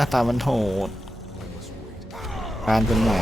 น้าตามันโหดการเป็นหมา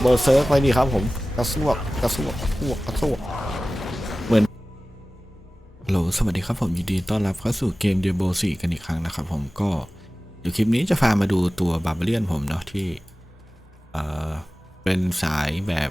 เบอร์เซิร์กไปดีครับผมกระซวกกระซวกกระซวกกระซวกเหมือนโหลสวัสดีครับผมยินดีต้อนรับเข้าสู่เกมเดียโบสี่กันอีกครั้งนะครับผมก็เดี๋ยวคลิปนี้จะพามาดูตัวบาร์เบเลียนผมเนาะที่เอ่อเป็นสายแบบ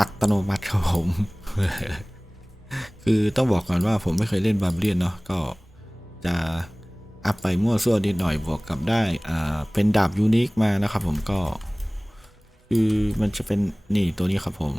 อัตโนมัติครับผม คือต้องบอกก่อนว่าผมไม่เคยเล่นบาร์เบเลียนเนาะก็จะ อัพไปมั่วซั่วนิดหน่อยบวกกับได้อ่าเป็นดาบยูนิคมานะครับผมก็ คือมันจะเป็นนี่ตัวนี้ครับผม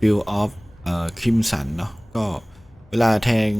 Build of เอ่อ Crimson เนาะก็เวลาแทง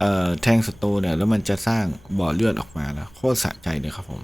เอ่อแทงศัตรูเนี่ยแล้วมันจะสร้างบ่อเลือดออกมานะโคตรสะใจเลยครับผม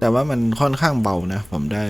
แต่ว่ามันค่อนข้างเบานะ ผมได้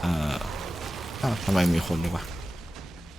เอ่อทำไมมีคนเลยวะ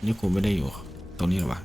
นี่กูไม่ได้อยู่ตรงนี้หรอวะอ้า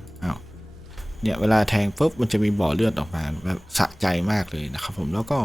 เนี่ยเวลาแทงปุ๊บมันจะมีบ่อเลือดออกมาแบบสะใจมากเลยนะครับ ผมแล้วก็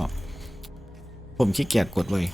ผมขี้เกียจกดเลย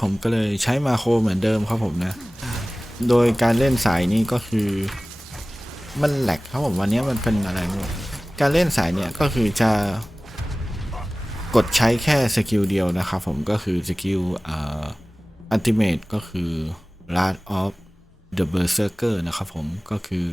ผมก็เลยใช้มาโครเหมือนเดิมครับผมนะ โดยการเล่นสายนี้ก็คือ มันแหลกครับผมวันนี้มันเป็นอะไรไม่รู้การเล่นสายเนี่ยก็คือจะกดใช้แค่สกิลเดียวนะครับผมก็คือสกิลเอ่ออัลติเมตก็คือ Last of the Berserker นะครับผมก็คือ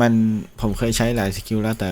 มันผมเคยใช้หลายสกิลแล้วแต่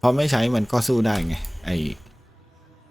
พอไม่ใช้มันก็สู้ได้ไงไอ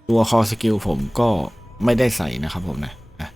ตัวคอสกิลผมก็ไม่ได้ใส่นะครับผมนะอะ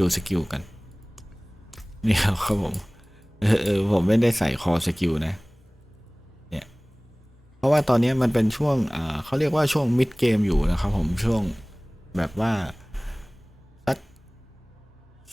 ดูสกิลกัน นี่ครับผมเออเออผมไม่ได้ใส่คอสกิลนะเนี่ยเพราะว่าตอนนี้มันเป็นช่วงอ่าเขาเรียกว่าช่วงมิดเกมอยู่นะครับผมช่วงแบบว่าสัก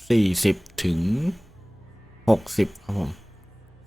สี่สิบถึงหกสิบครับผม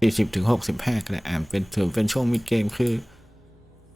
สี่สิบถึงหกสิบห้าก็ได้อ่าเป็นถือเป็นช่วงมิดเกมคือ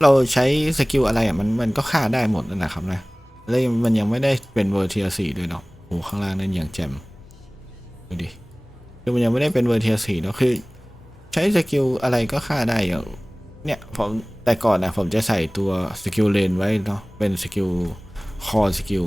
เราใช้สกิลอะไรอะมันมันก็ฆ่าได้หมดนั่นแหละครับนะแล้วมันยังไม่ได้เป็นเวอร์เทียสี่ด้วยเนาะโอ้ข้างล่างนั่นอย่างแจ่มดูดิคือมันยังไม่ได้เป็นเวอร์เทียสี่เนาะคือ ใช้สกิลอะไรก็ฆ่าได้อย่างเนี่ยผมแต่ก่อนนะผมจะใส่ตัวสกิลเลนไว้เนาะเป็นสกิลคอสกิล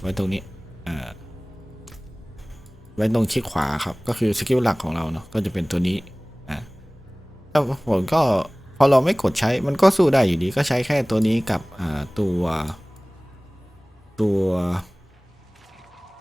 ไว้ตรงนี้อ่า ไว้ตรงคลิกขวาครับ ก็คือสกิลหลักของเราเนาะก็จะเป็นตัวนี้อ่าแล้วผมก็พอเราไม่กดใช้มันก็สู้ได้อยู่ดี ก็ใช้แค่ตัวนี้กับอ่าตัว ตัว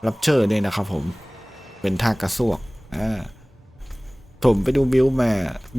รับเชอร์เนี่ยนะครับผมเป็นท่ากระซวกอ่าผมไปดูบิลมา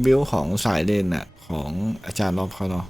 บิลของสายเลนน่ะของอาจารย์รอบเขาเนาะ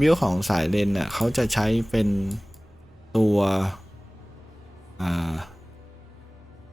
บิลของสายเลนน่ะเขาจะใช้เป็นตัวอ่า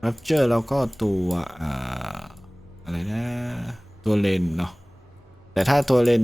รับเจอร์แล้วก็ตัวอ่าอะไรนะ ตัวเลนเนาะแต่ถ้าตัวเลน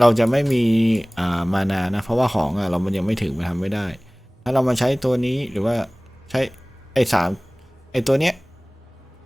เราจะไม่มีอ่ามานานะ เพราะว่าของอะเรามันยังไม่ถึงมันทำไม่ได้ ถ้าเรามาใช้ตัวนี้หรือว่าใช้ไอ้สามไอ้ตัวเนี้ย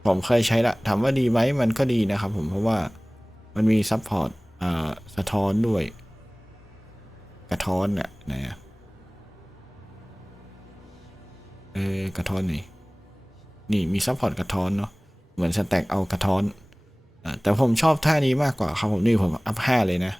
ผมเคยใช้ละถามว่าดีไหมมันก็ดีนะครับผมเพราะว่ามันมีซัพพอร์ตอ่าสะท้อนด้วย กระท้อนอะไหนอะเออกระท้อนนี่ นี่มีซัพพอร์ตกระท้อนเนาะเหมือนสแต็กเอากระท้อนแต่ผมชอบท่านี้มากกว่าครับผมนี่ผมอัพห้าเลยนะ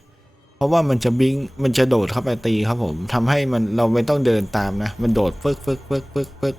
เพราะว่ามันจะบิงมันจะโดดเข้าไปตีครับผมทำให้มันเราไม่ต้องเดินตามนะ มันโดดฟึกฟึกฟึกฟึกฟึก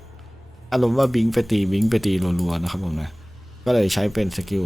อารมณ์ว่าบิงไปตีบิงไปตีรัวๆนะครับผมนะก็เลยใช้เป็นสกิล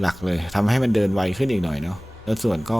หลักเลยทำให้มันเดินไวขึ้นอีกหน่อยเนาะแล้วส่วนก็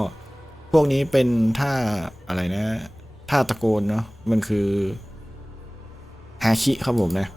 พวกนี้เป็นท่าอะไรนะท่าตะโกนเนาะมันคือฮาคิครับผมนะ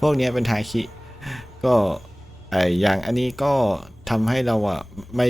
พวกนี้เป็นฮาคิ ก็ไออย่างอันนี้ก็ทำให้เราอะไม่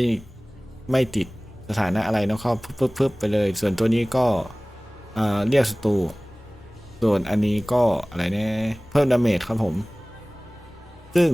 ไม่ติดสถานะอะไรเนาะเข้าปึ๊บปึ๊บปึ๊บไปเลย ส่วนตัวนี้ก็เรียกศัตรูส่วนอันนี้ก็อะไรเนี่เพิ่มดาเมจครับผม ซึ่ง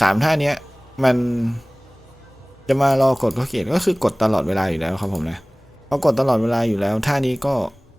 สามท่าเนี้ยมันจะมารอกดข้อเขียนก็คือกดตลอดเวลาอยู่แล้วครับผมนะพอกดตลอดเวลาอยู่แล้วท่านี้ก็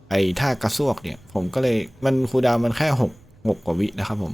ไอท่ากระซวกเนี่ย ผมก็เลยมันคูดาวมันแค่หก หกกว่าวินะครับผม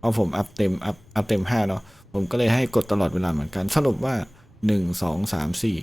เอาผมอัพเต็มอัพอัพเต็มห้าเนาะผมก็เลยให้กดตลอดเวลาเหมือนกันสรุปว่าหนึ่งสองสามสี่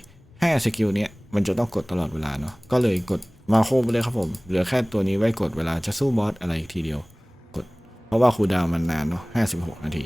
ห้าสกิลเนี้ยมันจะต้องกดตลอดเวลาเนาะก็เลยกดมาโคไปเลยครับผม เหลือแค่ตัวนี้ไว้กดเวลาจะสู้บอสอะไรอีกทีเดียว กด เพราะว่าคูดาวมันนานเนาะห้าสิบหกนาที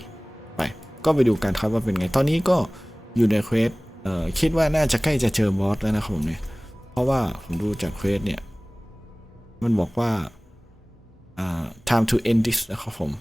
ไป ก็ไปดูกันครับว่าเป็นไง ตอนนี้ก็อยู่ในเควสเอ่อคิดว่าน่าจะใกล้จะเจอบอสแล้วนะครับผมเนี่ย เพราะว่าผมดูจากเควสเนี่ย มันบอกว่า อ่า time to end this นะครับผม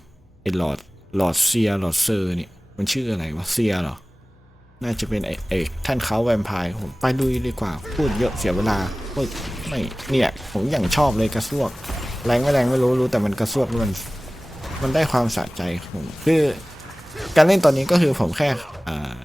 ไอ้หลอดหลอดเซียหลอดเซอร์เนี่ยมันชื่ออะไรวะเซียเหรอ น่าจะเป็นไอ้ไอ้ท่านเขาแวมไพร์ผมไปลุยดีกว่า พูดเยอะเสียเวลาเฮ้ยไม่เนี่ยผมอย่างชอบเลยกระซวก แรงไม่แรงไม่รู้รู้แต่มันกระซวกแล้วมัน มันได้ความสะใจผมคือการเล่นตอนนี้ก็คือผมแค่อ่า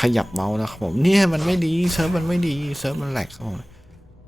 ขยับเมาส์นะครับผมเนี่ยมันไม่ดีเซิร์ฟมันไม่ดีเซิร์ฟมันแหลกครับผม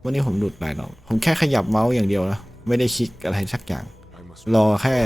วันนี้ผมหลุดหลายรอบผมแค่ขยับเมาส์อย่างเดียวนะ ไม่ได้คลิกอะไรสักอย่าง รอแค่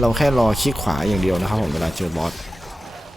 เราแค่รอคลิกขวาอย่างเดียวนะครับผมเวลาเจอบอส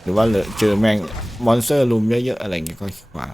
หรือว่าเจอแมงมอนสเตอร์ลุมเยอะๆอะไรเงี้ยก็คลิกขวา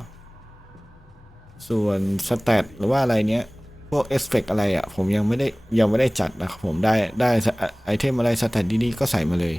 ส่วนสเตตหรือว่าอะไรเนี้ยพวกเอฟเฟกอะไรอะผมยังไม่ได้ยังไม่ได้จัดนะครับผมได้ได้ไอเทมอะไรสเตตดีๆก็ใส่มาเลย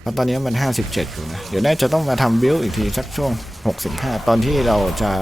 เพราะตอนนี้มัน 57 อยู่นะ เดี๋ยวน่าจะต้องมาทำบิลอีกทีสักช่วง 65 ตอนที่เราจะ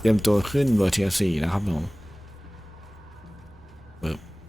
เตรียมตัวขึ้นเวอร์เทียสี่นะครับผม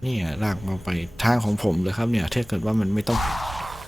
นี่ยลากมาไปทางของผมเลยครับเนี่ยถ้าเกิดว่ามันไม่ต้อง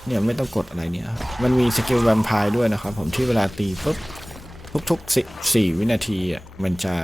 เนี่ยไม่ต้องกดอะไรเนี่ยมันมีสกิลแวมไพร์ด้วยนะครับผมที่เวลาตีปุ๊บทุกๆสี่สี่วินาทีอะมันจะ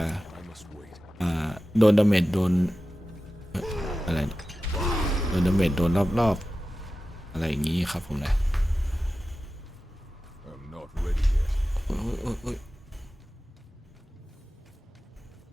อ่าโดนดาเมจโดนอะไรโดนดาเมจโดนรอบๆ อะไรอย่างนี้ครับผมนะ I'm not ready yet. โอ๊ยโอ๊ยโอ๊ย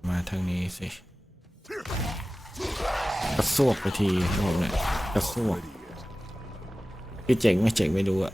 มาทางนี้สิ กระซวกไปทีรับผมเนี่ยกระซวกพี่เจ๋งไม่เจ๋งไม่รู้อะ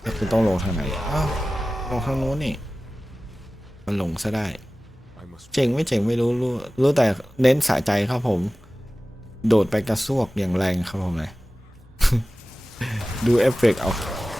แล้วคุณต้องลงทางไหนอ้าวลงทางโน้นนี่ มันลงซะได้ เจ๋งไม่เจ๋งไม่รู้รู้รู้แต่เน้นสะใจครับผม โดดไปกระซวกอย่างแรงครับผมเลยดูเอฟเฟกต์เอา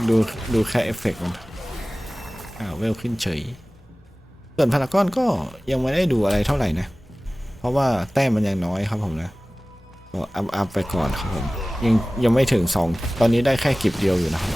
ดูดูแค่เอฟเฟกต์มันอ้าวเวลขึ้นเฉยส่วนพารากอนก็ยังไม่ได้ดูอะไรเท่าไหร่นะ เพราะว่าแต้มมันยังน้อยครับผมนะก็อัพอัพไปก่อนครับผมยังยังไม่ถึงสองตอนนี้ได้แค่กิบเดียวอยู่นะครับ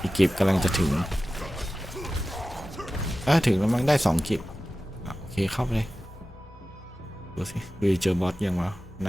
อีกกิบกำลังจะถึงอะถึงแล้วมั้งได้สองกิบโอเคเข้าไปเลยดูสิดูเจอบอสยังวะใน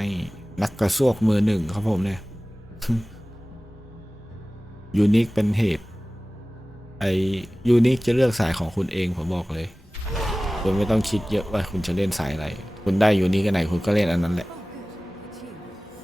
นักกระซวกมือหนึ่งครับผมเนี่ยยูนิคเป็นเหตุไอยูนิคจะเลือกสายของคุณเองผมบอกเลย คุณไม่ต้องคิดเยอะว่าคุณจะเล่นสายอะไร คุณได้อยู่นิคกันไหนคุณก็เล่นอันนั้นแหละ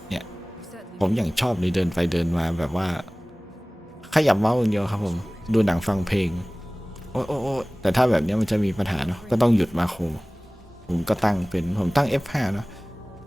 เนี่ย ผมอย่างชอบเลยเดินไปเดินมาแบบว่า ขยับเมาส์อย่างเดียวครับผม ดูหนังฟังเพลง โอ้โอ้โอ้แต่ถ้าแบบเนี้ยมันจะมีปัญหาเนาะ ก็ต้องหยุดมาโครผมก็ตั้งเป็นผมตั้ง F5 เนาะ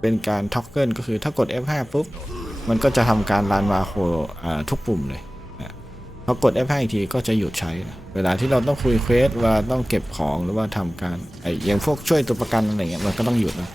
เป็นการท็อกเกิลก็คือถ้ากด F5 ปุ๊บ มันก็จะทำการรันมาโครทุกปุ่มเลย พอกด F5 อีกทีก็จะหยุดใช้นะเวลาที่เราต้องคุยเควสเวลาต้องเก็บของหรือว่าทำการไอ้ย่างพวกช่วยตัวประกันอะไรเงี้ยมันก็ต้องหยุดนะ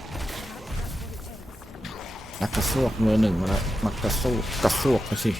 นักกระซวกมือหนึ่งมาแล้วมักกระซวกกระซวกไปสิ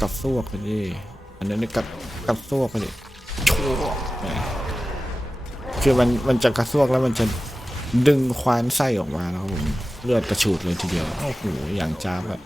กระซวกไปดิอันนี้นกระกระซวกไปดิชัวคือมันมันจะกระซวกแล้วมันจะดึงควานไส้ออกมาแล้วครับผมเลือดกระฉูดเลยทีเดียวโอ้โหอย่างจ้าแบบ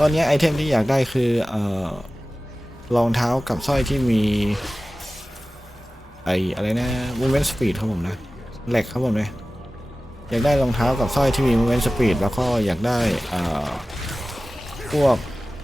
ตอนนี้ไอเทมที่อยากได้คือเอ่อรองเท้ากับสร้อยที่มี ไออะไรนะ movement speed ครับผมนะแหลกครับผมเลยอยากได้รองเท้ากับสร้อยที่มี movement speed แล้วก็อยากได้อ่อพวก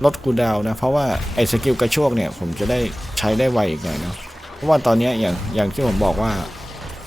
ลดกูดาวนะ เพราะว่าไอสกิลกระโชกเนี่ย ผมจะได้ใช้ได้ไวอีกหน่อยเนาะเพราะว่าตอนนี้อย่างอย่างที่ผมบอกว่า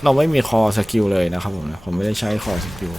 เราไม่มีคอสกิลเลยนะครับผมนะ ผมไม่ได้ใช้คอสกิล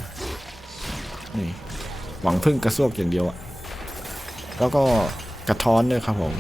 นี่หวังพึ่งกระซวกอย่างเดียวอะ แล้วก็กระท้อนด้วยครับผม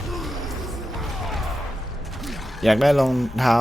อยากได้รองเท้า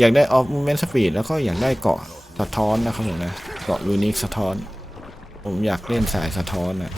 อยากได้ออฟมูเมนต์สปีดแล้วก็อยากได้เกาะสะท้อนนะครับผมนะเกาะยูนิคสะท้อน ผมอยากเล่นสายสะท้อนนะ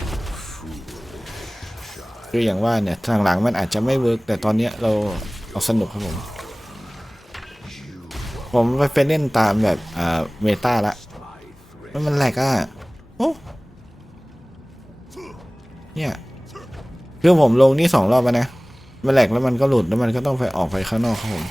คืออย่างว่าเนี่ยทางหลังมันอาจจะไม่เวิร์กแต่ตอนนี้เราเอาสนุกครับผม ผมไปไปเล่นตามแบบอ่าเมตาละมันมันแหลกอะโอ้เนี่ย คือผมลงนี่สองรอบแล้วนะ มันแหลกแล้วมันก็หลุดแล้วมันก็ต้องไปออกไปข้างนอกครับผม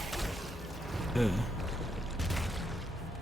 เออ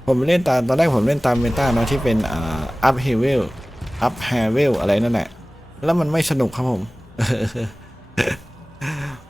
ผมเล่นตามตอนแรกผมเล่นตามเมตาเนาะที่เป็นอ่าอัพเฮเวลอัพแฮเวลอะไรนั่นแหละ แล้วมันไม่สนุกครับผม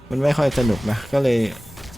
มันไม่ค่อยสนุกนะ ก็เลย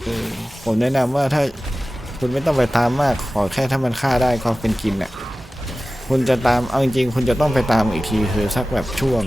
เออผมแนะนำว่าถ้าคุณไม่ต้องไปตามมากขอแค่ถ้ามันฆ่าได้ก็เป็นกินน่ะ คุณจะตามเอาจริงๆคุณจะต้องไปตามอีกทีคือสักแบบช่วง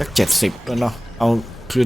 สักเจ็ดสิบแล้วเนาะเอาคือ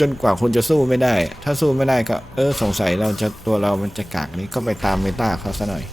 จนกว่าคุณจะสู้ไม่ได้ ถ้าสู้ไม่ได้ก็ เออสงสัยเราจะตัวเรามันจะกากนี้ก็ไปตามเมตาเขาซะหน่อย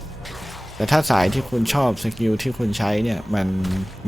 แต่ถ้าสายที่คุณชอบสกิลที่คุณใช้เนี่ย มัน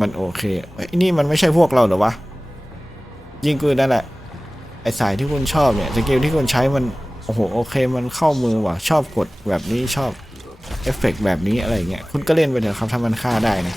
มันโอเคเอ้นี่มันไม่ใช่พวกเราเหรอวะยิงกูนั่นแหละไอสายที่คุณชอบเนี่ยสกิลที่คุณใช้มันโอ้โหโอเค มันเข้ามือว่ะชอบกดแบบนี้ชอบเอฟเฟกต์แบบนี้อะไรเงี้ยคุณก็เล่นไปเถอะครับถ้ามันฆ่าได้นะ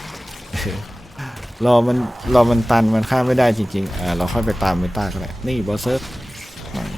รอมันรอมันตันมันฆ่าไม่ได้จริงๆอ่าเราค่อยไปตามเมตาก็ได้นี่บอสเซิร์ฟ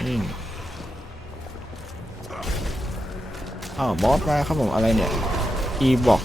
นี่อ้าวบอสมาครับผมอะไรเนี่ย e b o x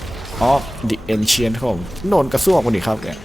of the ancient ครับผมโดนกระซวกมาดิครับเนี่ย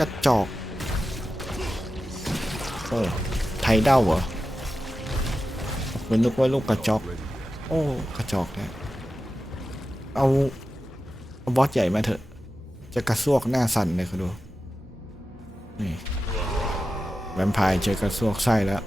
กระจอกโอ้ไทยเด้าเหรอเป็นนึกว่าลูกกระจอก โอ้ กระจอกเนี่ยเอาบอสใหญ่มาเถอะ จะกระซวกหน้าสั่นเลยเขาดู นี่แวมไพร์เจอกระซวกไส้แล้ว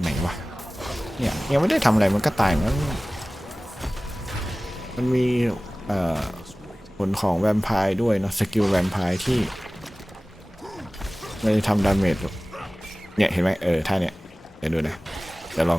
ไหนวะ เนี่ยยังไม่ได้ทำอะไรมันก็ตายมันมันมีเอ่อผลของแวมไพร์ด้วยเนาะสกิลแวมไพร์ที่ไม่ได้ทำดาเมจเนี่ยเห็นไหมเออท่าเนี่ยเดี๋ยวดูนะเดี๋ยวลอง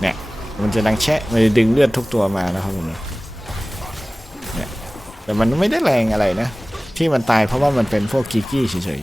เนี่ยมันจะดังแชะมันจะดึงเลือดทุกตัวมานะครับผมเนี่ย แต่มันไม่ได้แรงอะไรนะ ที่มันตายเพราะว่ามันเป็นพวกกีกี้เฉย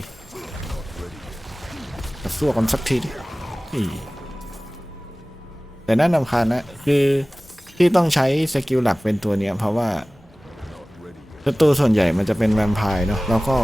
ๆกระซวกกันสักทีดิแต่น่านำคาญนะ คือที่ต้องใช้สกิลหลักเป็นตัวเนี้ย เพราะว่าศัตรูส่วนใหญ่มันจะเป็นแวมไพร์เนาะแล้วก็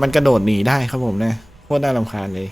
มันกระโดดหนีได้ครับผมนะโคตรน่ารำคาญเลย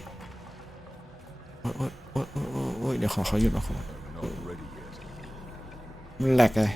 โอ๊ยโอ๊ยโอ๊ยโอ๊ยโอ๊ยเดี๋ยวขอเขาหยุดมาขอมันแหลกเลย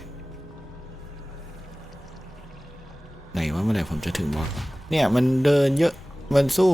ไหนว่าเมื่อไหร่ผมจะถึงบอสเนี่ยมันเดินเยอะมันสู้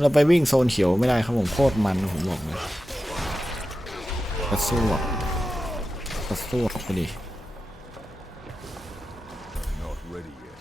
เราไปวิ่งโซนเขียวไม่ได้ครับผมโคตรมันผมบอกเลยกระสู้อะกระสู้ออกไปดิ Not ready yet.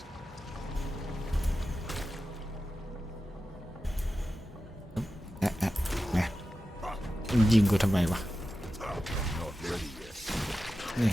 แอะแอะนะมันยิงกูทำไมวะนี่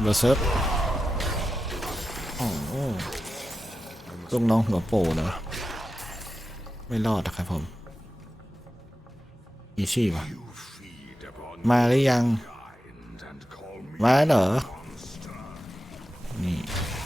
เบอร์เซิร์ฟอ้โหลูกน้องหัวโปเนอะไม่รอดนะครับผม อีซี่วะมาหรือยัง มาเหรอ นี่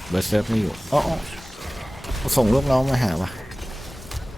เบอร์เซิร์ฟไม่อยู่อ๋อส่งลูกน้องมาหาวะ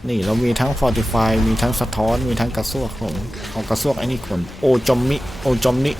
นี่เรามีทั้ง Fortify มีทั้งสะท้อน มีทั้งกระซวกผมเอากระซวกไอ้นี่คน โอจอมมิ โอจอมนิ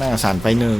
น้าสารไปหนึ่ง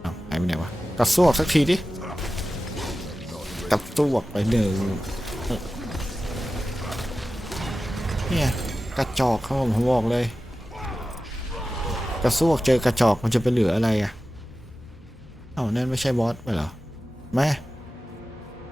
เอาหายไปไหนวะกระซวกสักทีดิกระซวกไปหนึ่งเนี่ยกระจอกเขาผมบอกเลย กระซวกเจอกระจอกมันจะไปเหลืออะไรอะเอ้านั่นไม่ใช่บอสไปเหรอแม่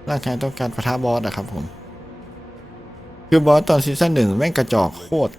ร่างกายต้องการปะทะบอสอะครับผม คือบอสตอนซีซั่นหนึ่งแม่งกระจอกโคตร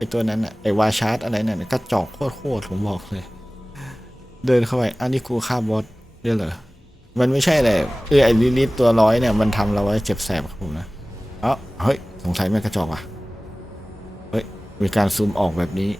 ไอตัวนั้นอะไอวาชาร์ดอะไรนั่นกระจอกโคตรโคตรผมบอกเลย เดินเข้าไปอันนี้กูฆ่าบอสเรียเหรอมันไม่ใช่เลยเออไอลิลิตตัวร้อยเนี่ยมันทำเราไว้เจ็บแสบครับผมนะเอ้าเฮ้ยสงสัยแม่กระจอกว่ะเฮ้ยมีการซูมออกแบบนี้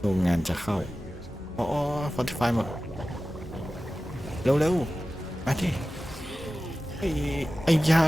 โรงงานจะเข้าอ๋อฟอนติฟายหมดเร็วๆมาที่ไอ้ไอ้ย่า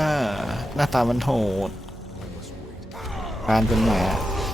หน้าตามันโหด การเป็นหม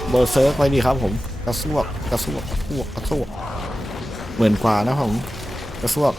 เบอร์เซิร์กไปดีครับผมกระซวกกระซวกกระซวกกระซวกเหมือนกว่านะผมกระซวก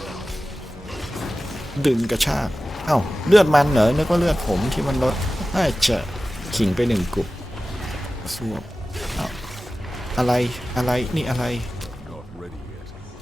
ดึงกระชากเอ้าเลือดมันเหรอนึกว่าเลือดผมที่มันลดน่าจะขิงไปหนึ่งกุบกระซวกเอ้าอะไรอะไรนี่อะไร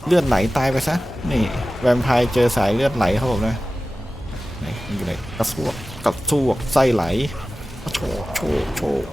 เลือดไหลตายไปซะนี่แวมไพร์เจอสายเลือดไหลครับผมนะไหนอยู่ไหนกระซวกกระซวกไส้ไหลโชว์โชว์โชว์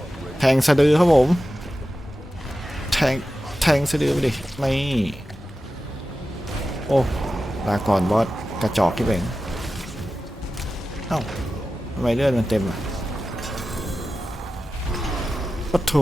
ทงสะดือครับผม แทง แทงสะดือไปดิ ไม่ โอ้ ลาก่อนบอส กระจอกที่เบ่งเอ้าทำไมเลือดมันเต็มอะปะโถ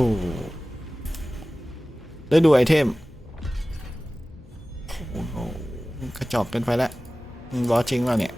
ได้ดูไอเทม โอ้โห กระจอกเกินไปแล้วบอสจริงเปล่าเนี่ย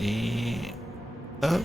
นี่เออ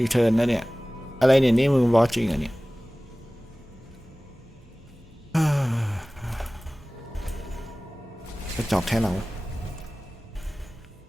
รีเทิร์นนะเนี่ย อะไรเนี่ยนี่มึงบอสจริงเหรอเนี่ยกระจอกแท้เรา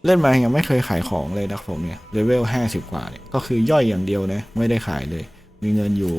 เล่นมายังไม่เคยขายของเลยนะผมเนี่ยเลเวลห้าสิบกว่าเนี่ยก็คือย่อยอย่างเดียวนะ ไม่ได้ขายเลย มีเงินอยู่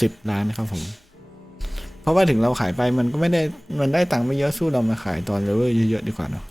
สิบล้านนะครับผมเพราะว่าถึงเราขายไปมันก็ไม่ได้มันได้ตังค์ไม่เยอะสู้เรามาขายตอนเลเวลเยอะๆดีกว่าเนาะ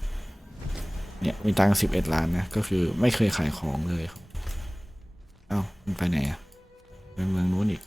เนี่ยมีตังค์สิบเอ็ดล้านนะก็คือไม่เคยขายของเลยครับ เอ้ามันไปไหนอะไปเมืองนู้นอีก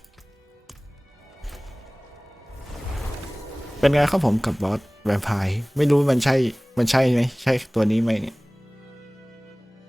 เป็นไงครับผมกับบอสแวมไพร์ไม่รู้มันใช่ มันใช่ไหมใช่ตัวนี้ไหมเนี่ย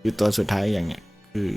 อยู่ตัวสุดท้ายอย่างเนี้ยคือ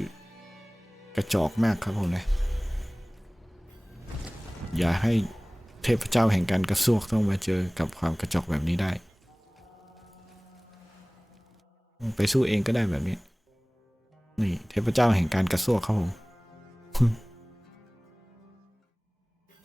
กระจอกมากครับผมนะอย่าให้เทพเจ้าแห่งการกระซวกต้องมาเจอกับความกระจอกแบบนี้ได้ ไปสู้เองก็ได้แบบนี้ นี่เทพเจ้าแห่งการกระซวกครับผม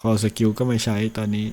คอสกิลก็ไม่ใช้ตอนนี้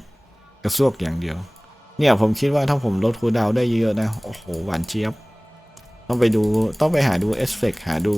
กระซวกอย่างเดียว เนี่ยผมคิดว่าถ้าผมลดคูดาวได้เยอะนะ โอ้โห หวานเจี๊ยบ ต้องไปดูต้องไปหาดูเอฟเฟกหาดู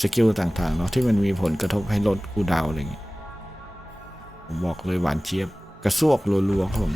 สกิลต่างๆเนาะที่มันมีผลกระทบให้ลดคูดาวอะไรอย่างเงี้ยผมบอกเลยหวานเจี๊ยบ กระซวกรัวๆครับผม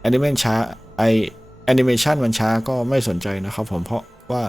แอนิเมชันช้าไอแอนิเมชันมันช้าก็ไม่สนใจนะครับผมเพราะว่า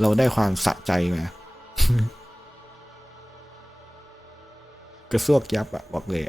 เราได้ความสะใจมากระซวกยับอะบอกเลย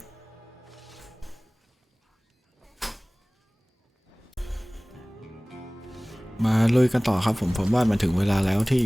มาลุยกันต่อครับผมผมว่ามันถึงเวลาแล้วที่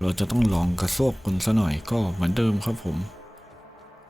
เราจะต้องลองกระซวกคนซะหน่อยก็เหมือนเดิมครับผม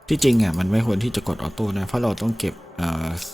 ที่จริงอะมันไม่ควรที่จะกดออโต้นะเพราะเราต้องเก็บ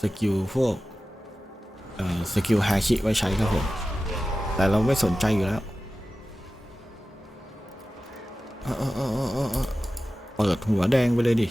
สกิลพวกสกิลฮาคิไว้ใช้ครับผม แต่เราไม่สนใจอยู่แล้ว เปิดหัวแดงไปเลยดิ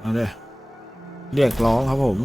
เอาเลยเรียกร้องครับผม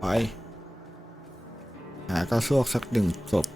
ไป หากระซวกสักหนึ่งศพ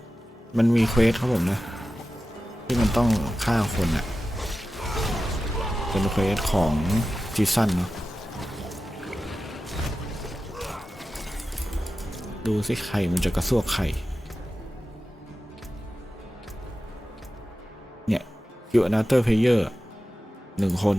มันมีเควสครับผมนะ ที่มันต้องฆ่าคนอะเป็นเควสของจีซันเนาะดูสิใครมันจะกระซวกใค คิวอนาเตอร์เพเยอร์หนึ่งคน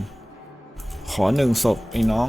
ขอหนึ่งศพไอ้น้อง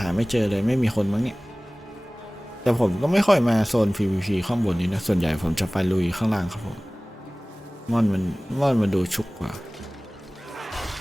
หาไม่เจอเลยไม่มีคนมั้งเนี่ย แต่ผมก็ไม่ค่อยมาโซน PVP ข้างบนนี้นะ ส่วนใหญ่ผมจะไปลุยข้างล่างครับผมม่อนมันม่อนมันดูชุกกว่า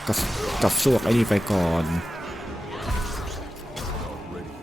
กับกับซวกไอ้นี่ไปก่อน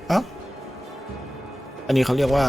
เอ้าอันนี้เขาเรียกว่า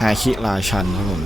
ฮาคิราชันครับผม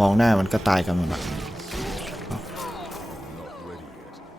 มองหน้ามันก็ตายกันหมดละ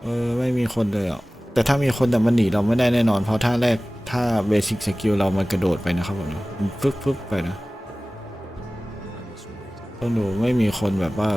เออไม่มีคนเลยอะแต่ถ้ามีคนแต่มันหนีเราไม่ได้แน่นอน เพราะท่าแรกถ้าเบสิกสกิลเรามันกระโดดไปนะครับผมมันฟึบฟึบไปนะต้องดูไม่มีคนแบบว่า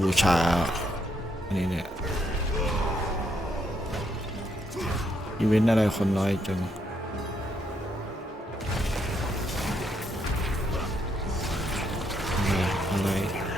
บูชาอันนี้เนี่ยอีเวนต์อะไรคนน้อยจัง อะไรอะไร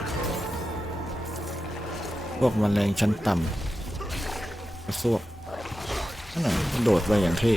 พวกแมลงชั้นต่ำกระซวกนั่นน่ะโดดไปอย่างเท่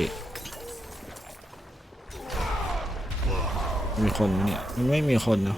มีคนไหมเนี่ย มันไม่มีคนนะ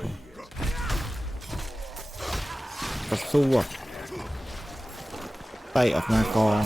กระซวกไต่ออกมากอง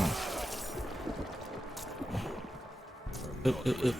อึบอึบอึบ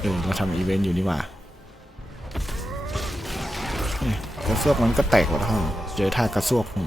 เออมาทำอีเวนต์อยู่นี่หว่า ระซวกมันก็แตกหมดห้องเจอท่ากระซวกผม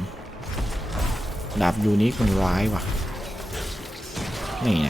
ดาบยูนิคนร้ายว่ะ นี่ไง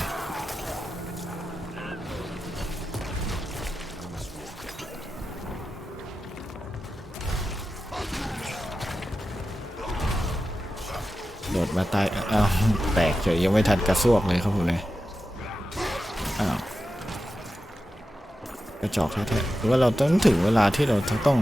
โดดมาตายอ้าวแตกเฉยยังไม่ทันกระซวกเลยครับผมเลยอ้าวกระจอกแท้ๆหรือว่าเราต้องถึงเวลาที่เราต้อง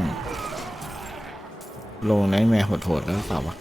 ลงในแม่โหดๆแล้วหรือเปล่าวะ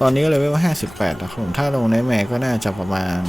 ตอนนี้เลยว่าห้าสิบแปดนะครับผมถ้าลงในแม่ก็น่าจะประมาณ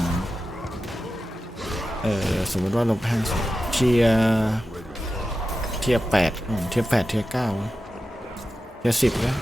เออสมมติว่าลงห้าสิบเทียเทียแปดครับผมเทียแปดเทียเก้าเทียสิบแล้ว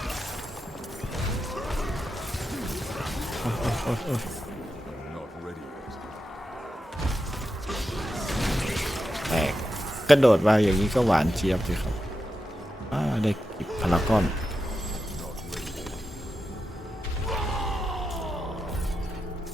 โอ๊ยโอ๊ยโอ๊ย Not ready yet. แตกกระโดดมาอย่างนี้ก็หวานเจี๊ยบสิครับ อ่า ได้ กิบพารากอน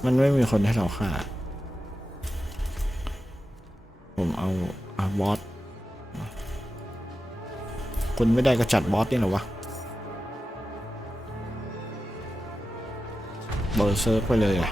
มันไม่มีคนให้เราฆ่า ผมเอาอาบอสคุณไม่ได้ก็จัดบอสนี่หรอวะ เบอร์เซิร์ฟไปเลยอะ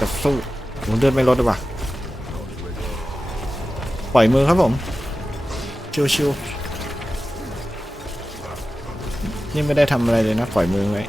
กระสู้ผมเดินไม่ลดหรือเปล่า ปล่อยมือครับผม ชิวๆ นี่ไม่ได้ทำอะไรเลยนะปล่อยมือไว้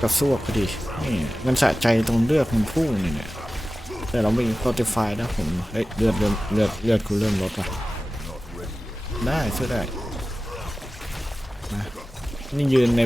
กระซวกพอดีนี่มันสะใจตรงเลือดมันพุ่งนี่เนี่ยแต่เราไม่โ o ติฟายนะผมเฮ้ยเลือดเลือดเลือดเลือดกูเริ่มลดว่ะได้ช่วยได้นะนี่ยืนใน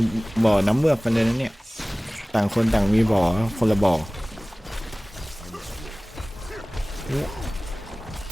บ่อน้ำเมือกกันเลยนะเนี่ย ต่างคนต่างมีบ่อคนละบ่อ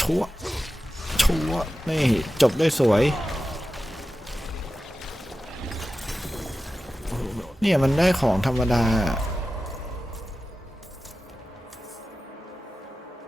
ชั่วชั่วนี่จบได้สวย เนี่ยมันได้ของธรรมดา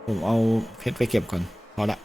ผมเอาเพชรไปเก็บก่อนพอละ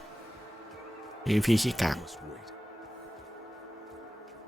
EP ขี้กาก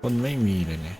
คนไม่มีเลยเนี่ย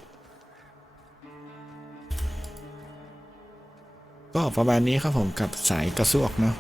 ก็ประมาณนี้ครับผมกับสายกระซวกเนาะ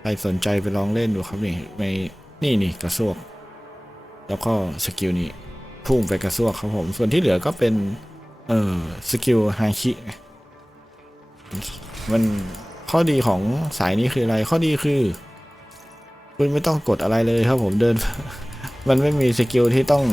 ใครสนใจไปลองเล่นดูครับนี่ในนี่นี่กระซวก แล้วก็สกิลนี่พุ่งไปกระซวกครับผม ส่วนที่เหลือก็เป็น เออสกิลไฮคิมันข้อดีของสายนี้คืออะไรข้อดีคือ คุณไม่ต้องกดอะไรเลยครับผมเดิน มันไม่มีสกิลที่ต้อง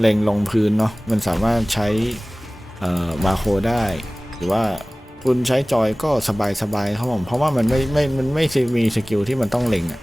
เล็งลงพื้นเนาะมันสามารถใช้เอ่อมาโคได้ หรือว่าคุณใช้จอยก็สบายสบายครับผมเพราะว่ามันไม่ไม่มันไม่มีสกิลที่มันต้องเล็งอะ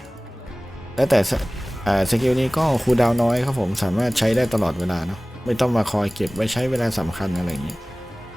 แล้วแต่สอ่าสกิลนี้ก็คูดาวน้อยครับผมสามารถใช้ได้ตลอดเวลาเนาะ ไม่ต้องมาคอยเก็บไว้ใช้เวลาสำคัญอะไรอย่างนี้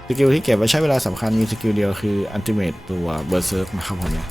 สกิลที่เก็บไว้ใช้เวลาสำคัญมีสกิลเดียวคืออันติเมตตัวเบอร์เซิร์กนะครับผมเนี่ย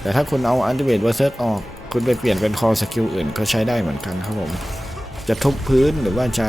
แต่ถ้าคุณเอาอันติเมตเบอร์เซิร์กออกคุณไปเปลี่ยนเป็นคอสกิลอื่นก็ใช้ได้เหมือนกันครับผมจะทุบพื้นหรือว่าจะ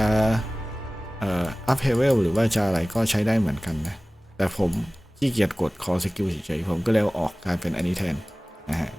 เอ่ออัพเฮเวลหรือว่าจะอะไรก็ใช้ได้เหมือนกันนะแต่ผมขี้เกียจกดคอสกิลเฉยๆผมก็เลยอออกกลายเป็นอันนี้แทนนะฮะ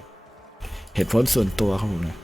เหตุผลส่วนตัวครับผมนะ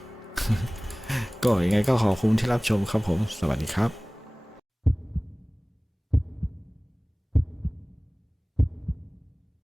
ก็ยังไงก็ขอคุณที่รับชมครับผม สวัสดีครับ